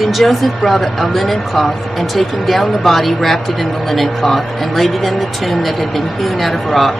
Then Joseph brought a linen cloth, and taking down the body, wrapped it in the linen cloth, and laid it in the tomb that had been hewn out of rock.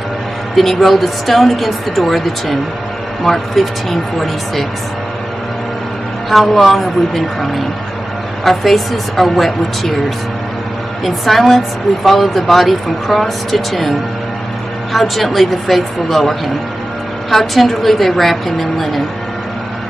Then he rolled a stone against the door of the tomb. Mark 15:46. How long have we been crying? Our faces are wet with tears. In silence, we follow the body from cross to tomb. How gently the faithful lower him. How tenderly they wrap him in linen.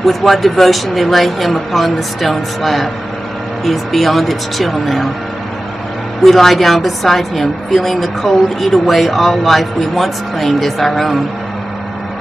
With what devotion they lay him upon the stone slab. He is beyond its chill now. We lie down beside him, feeling the cold eat away all life we once claimed as our own.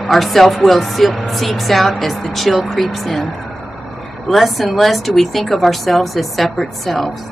Our self will seeps out as the chill creeps in. Less and less do we think of ourselves as separate selves.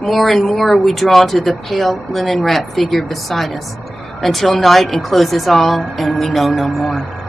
More and more are we drawn to the pale linen wrapped figure beside us until night encloses all and we know no more.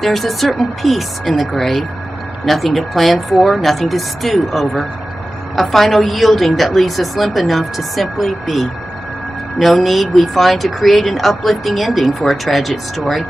There's a certain peace in the grave, nothing to plan for, nothing to stew over, a final yielding that leaves us limp enough to simply be. No need we find to create an uplifting ending for a tragic story.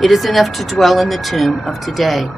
It is enough to dwell in the tomb of today.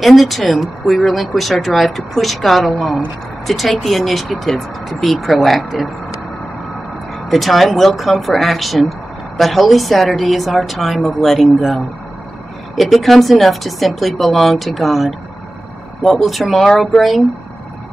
In the tomb, we relinquish our drive to push God along, to take the initiative, to be proactive. The time will come for action, but Holy Saturday is our time of letting go. It becomes enough to simply belong to God. What will tomorrow bring?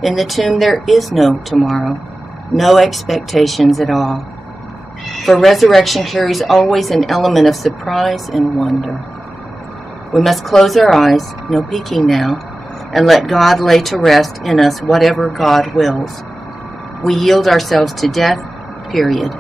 In the tomb, there is no tomorrow, no expectations at all. For resurrection carries always an element of surprise and wonder. We must close our eyes, no peeking now, and let God lay to rest in us whatever God wills. We yield ourselves to death, period.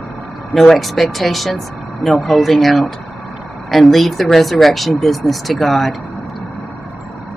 No expectations, no holding out and leave the resurrection business to God.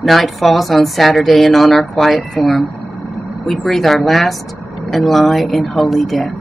Night falls on Saturday, and on our quiet form, we breathe our last and lie in holy death.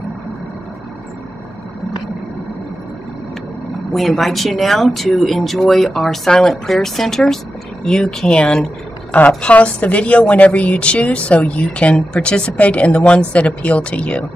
We invite you now to enjoy our silent prayer centers. You can uh, pause the video whenever you choose so you can participate in the ones that appeal to you.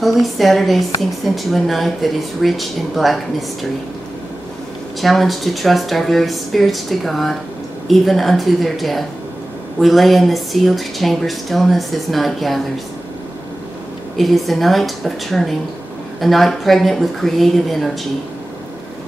Holy Saturday sinks into a night that is rich in black mystery. Challenged to trust our very spirits to God, even unto their death, we lay in the sealed chamber stillness as night gathers. It is a night of turning, a night pregnant with creative energy.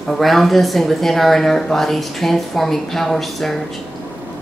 Around us and within our inert bodies, transforming powers surge,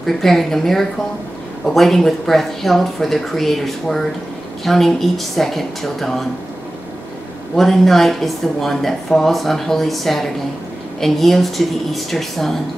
preparing a miracle, awaiting with breath held for the Creator's word, counting each second till dawn. What a night is the one that falls on Holy Saturday and yields to the Easter sun.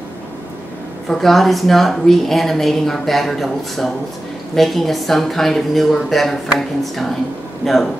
For God is not reanimating our battered old souls, making us some kind of newer, better Frankenstein. No.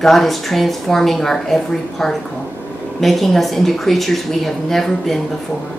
God is transforming our every particle, making us into creatures we have never been before.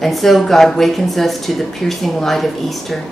And so God wakens us to the piercing light of Easter,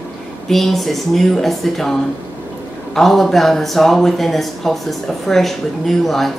beings as new as the dawn. All about us, all within us pulses afresh with new life.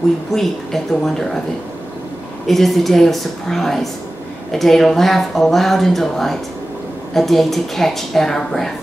We weep at the wonder of it. It is a day of surprise, a day to laugh aloud in delight, a day to catch at our breath.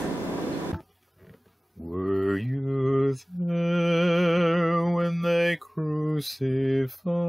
Were you there when they crucified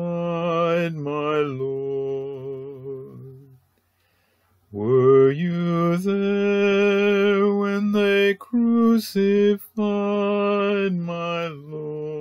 crucified my Lord?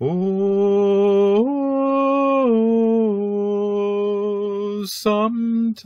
Oh, sometimes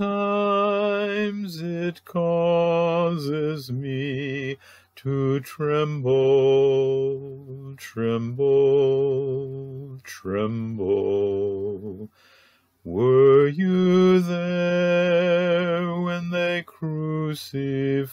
it causes me to tremble, tremble, tremble. Were you there Crucified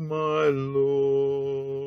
my Lord.